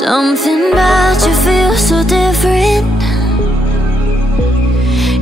Something about you feels so different.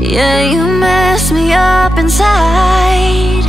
Yeah, you mess me up inside.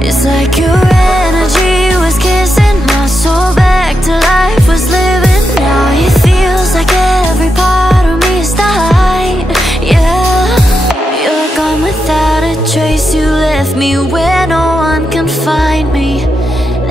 It's like your energy was kissing my soul back to life Was living. Now it feels like every part of me is died Yeah, you're gone without a trace. You left me where no one can find me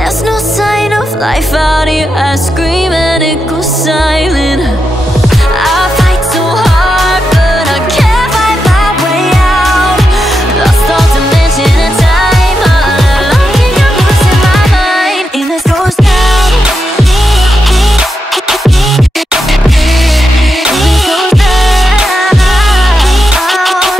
There's no sign of life out here. I scream and it goes silent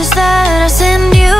message that I send you?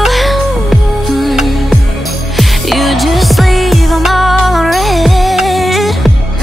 You just leave them all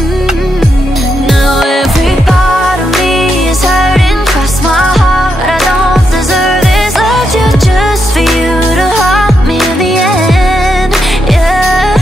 Mm. Now every part of me is hurting. Cross my heart, I don't deserve this. You just for you to haunt me in the end. Yeah,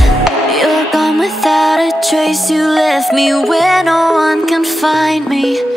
you're gone without a trace. You left me where no one can find me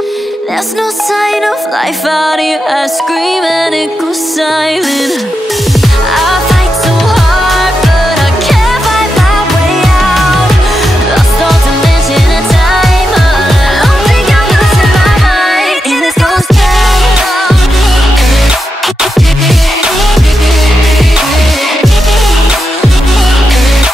There's no sign of life out here I scream and it goes silent. I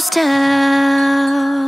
I'm losing,